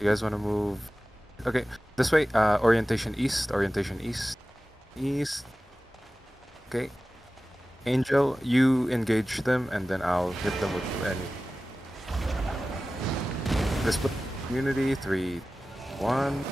You guys want to move? Okay, this way. Uh, orientation east. Orientation east. East. Okay. Angel, you engage them, and then I'll hit them with any. This community three, one,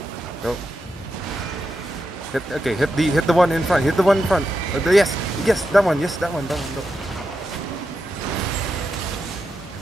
go. Hit, okay, hit the hit the one in front. Hit the one in front. Uh, the- yes, yes, that one. Yes, that one. That one. One.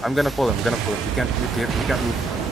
I'm gonna pull him. I'm gonna pull him. You can't. You can't. Can't move.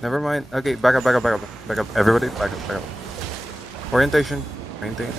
Never mind. Okay, back up. Back up. Back up. Back up. Everybody, back up. Back up. Orientation. Maintain.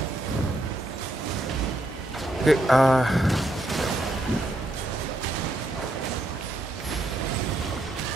Okay. Uh.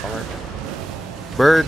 Alright. Bird.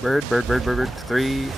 Bird. Bird. Bird. Bird. Bird. Three.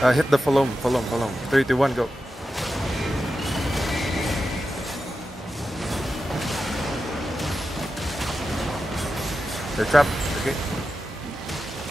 Uh, hit the Falom. Falom. Falom. Three, two, one, go. They're trapped. Okay.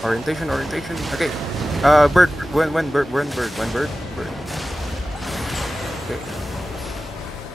Orientation, orientation. Okay. Uh, bird. When, when, bird, when, bird, when, bird, bird. Okay.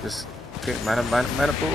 Just okay. Mana, mana, mana pull.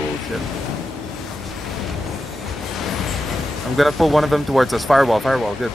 I'm gonna pull one of them towards us. Firewall, firewall. Good.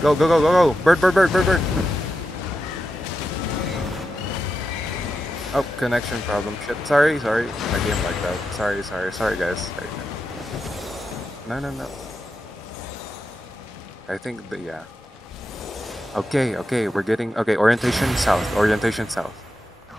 Go, go, go, go, go. Bird, bird, bird, bird, bird. Oh, connection problem. Shit. Sorry, sorry. My game like that. Sorry, sorry, sorry, guys. Sorry. No, no, no. I think the yeah. Okay, okay, we're getting okay. Orientation south. Orientation south.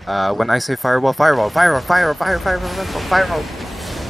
Uh, when I say firewall, firewall, firewall, firewall, fire, fire, fire, fire, firewall.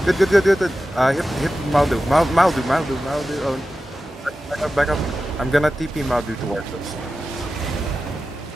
Good, good, good, good, good. Uh, hit, hit Maldu, Mal, Maldu, Maldu, Maldu. Oh, back up, back up. I'm gonna TP Maldu towards us.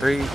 Three.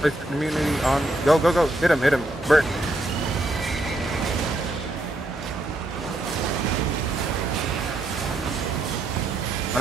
Place community on. Go, go, go. Hit him, hit him. Bird.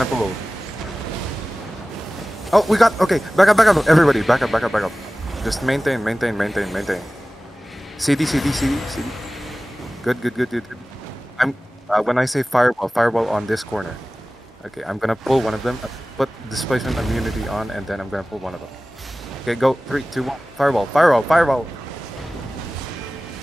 Pull. Oh, we got. Okay, back up, back up. Everybody, back up, back up, back up. Just maintain, maintain, maintain, maintain. CD, CD, CD, CD. Good, good, good, good. I'm. Uh, when I say firewall, firewall on this corner. Okay, I'm gonna pull one of them. Put displacement immunity on, and then I'm gonna pull one of them. Okay, go. Three, two, one. Firewall, firewall, firewall.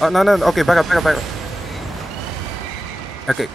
Oh no. no. Okay, back up, back up, back up. Okay.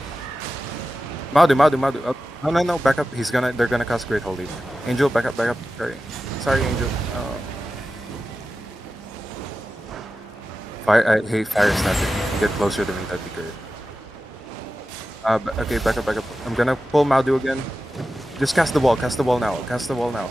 Maudu, Maudu, Maudu. Oh, no, no, no. Back up. He's gonna. They're gonna cast Great Holy. Angel, back up, back up. Sorry, sorry, Angel. Uh, fire. I hate fire sniping. Get closer to me. That'd be great. Uh, okay, back up, back up. I'm gonna pull Maudu again. Just cast the wall. Cast the wall now. Cast the wall now.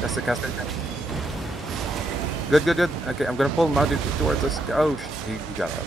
Cast it. Cast it. Good, good, good. Okay, I'm gonna pull Maudu towards us. Oh, he got out.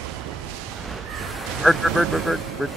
Bird, bird, bird, bird, bird, bird.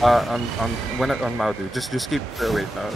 Uh, on on when on Maudu, just just keep. Uh, wait, no,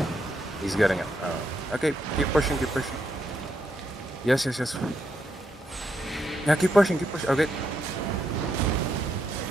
he's getting it. Uh, okay, keep pushing, keep pushing. Yes, yes, yes. Yeah, keep pushing, keep pushing. Okay.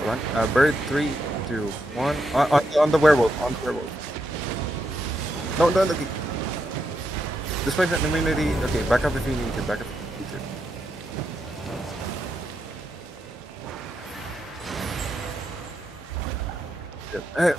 One, uh, bird, three, two, one. On, on, on the werewolf, on the werewolf. No, no, no. keep- Displacement immunity. Okay, back up if you need to. Back up if you need to.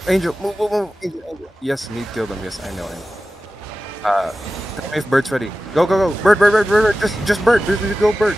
Angel, move, move, move. Angel, Angel. Yes, need kill them. Yes, I know. I know. Uh, if bird's ready. Go, go, go. Bird, bird, bird, bird, bird. Just, just bird. Just, just go, bird.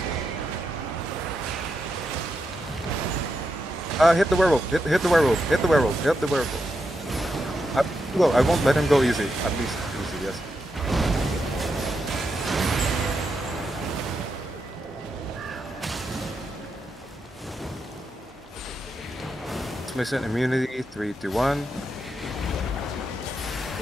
Uh, hit the werewolf. Hit, hit the werewolf. Hit the werewolf. Hit the werewolf. Uh, go. I won't let him go easy. At least Transmission immunity. Three, two, one.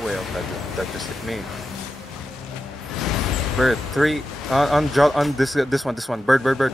Well, that, that just hit me. Bird, three on on on this this one, this one. Bird, bird, bird.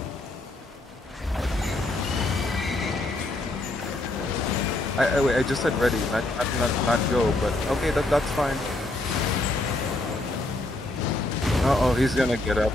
I, I wait. I just said ready, not not not, not go. But okay, that that's fine. Uh oh, he's gonna get up.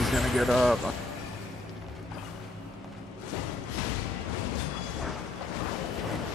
He's gonna get up.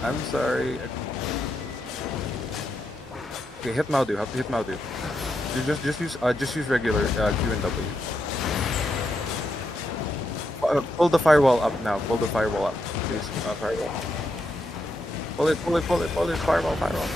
I'm sorry. Okay, hit Maldu. Have to hit Maldu. Ju- Just just use uh, just use regular uh, Q and W. Uh, pull the firewall up now. Pull the firewall up, please. Uh, firewall. Pull it, pull it, pull it, pull it. Firewall, firewall.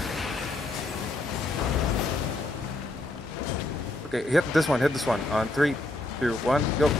Okay, hit this one. Hit this one. On three, two, one, go.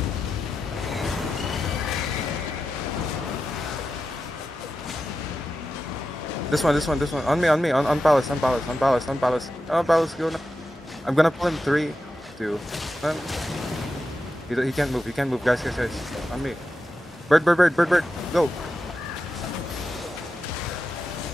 This one, this one, this one. On me, on me, on, on Palace, on Palace, on Palace, on Palace. On Palace, go now. I'm gonna pull him. Three, two, one. He, he can't move, he can't move. Guys, guys, guys. On me. Bird, bird, bird, bird, bird. Go.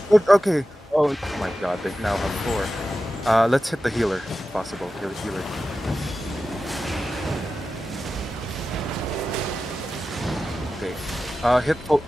Good, okay. Oh my god, they now have four. Uh, let's hit the healer, if possible. Heal healer. Okay. Uh, hit, po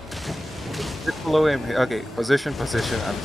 hit below him. Okay, position, position. I'm,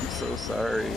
I'm so sorry.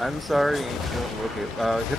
I'm sorry. Okay, uh, hit,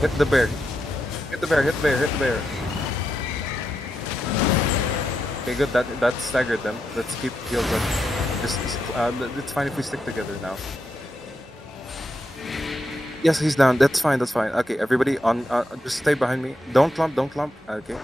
hit the bear. Hit the bear, hit the bear, hit the bear. Okay, good. That that staggered them. Let's keep heals up. Just, uh, it's fine if we stick together now. Yes, he's down. That's fine. That's fine. Okay, everybody on. Uh, just stay behind me. Don't clump. Don't clump. Okay.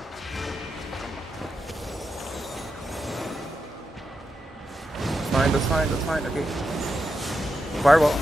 Fine. That's fine. That's fine. Okay. Firewall.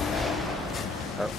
Oh.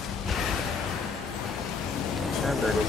And there goes.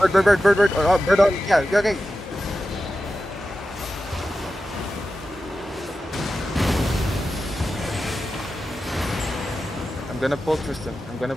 Bird, bird, bird, bird, bird. Oh, bird on. Yeah. Okay. I'm gonna pull Tristan. I'm gonna.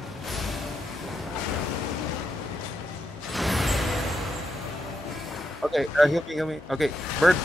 Okay, uh, heal me, heal me. Okay, bird.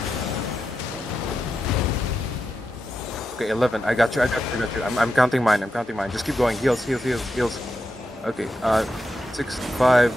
Okay, 11. I got you, I got you, I got you. I'm, I'm counting mine, I'm counting mine. Just keep going. Heals, heals, heals, heals. Okay, uh, 6, 5,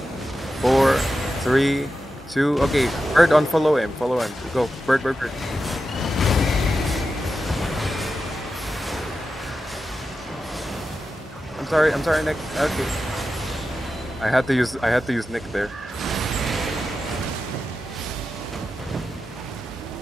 4, 3, 2. Okay, bird on follow him, follow him. Go, bird, bird, bird. I'm sorry, I'm sorry, Nick. Okay. I had to use I had to use Nick there.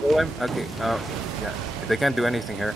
Oh, I'm okay. Uh, yeah, they can't do anything here.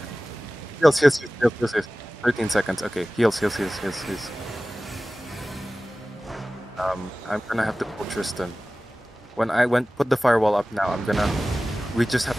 Heals, heals, heals, heals, heals, heals. 13 seconds. Okay, heals, heals, heals, heals, heals. Um, I'm gonna have to pull Tristan. When I went put the firewall up now, I'm gonna. We just have.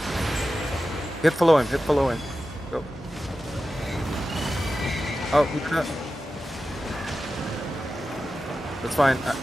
Hit follow him. Hit follow him. Go. Oh, we're gonna. That's fine. Uh,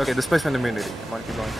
okay, displacement immunity. Come on, keep going.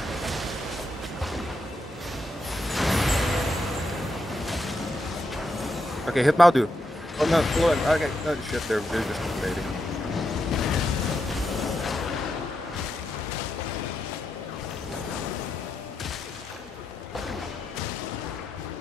Okay, hit Maldu. Oh no, him. Okay, no shit, they're, they're just invading.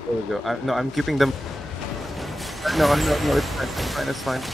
There we go. I, no, I'm keeping them. No, no, no, it's fine, it's fine, it's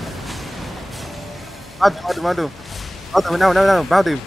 fine. Madu, Madu, Madu. Madu, no, no, no, Madu.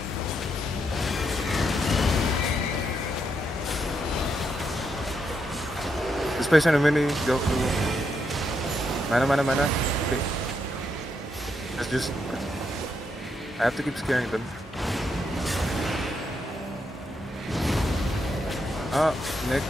Displacement immunity, go, go, go. Mana, mana, mana. Okay. Just, just. I have to keep scaring them. Ah, Nick.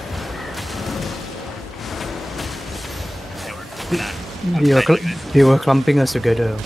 They were, they were clumping us together.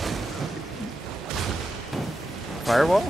Firewall?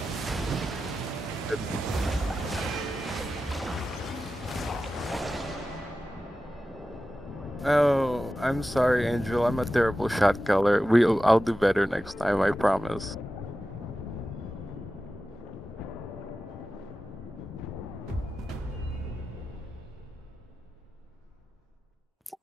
Oh, I'm sorry, Angel. I'm a terrible shot caller. We, I'll do better next time. I promise.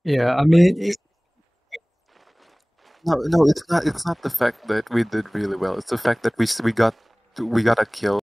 Yeah, I mean, it, No, no, it's not. It's not the fact that we did really well. It's the fact that we we got we gotta kill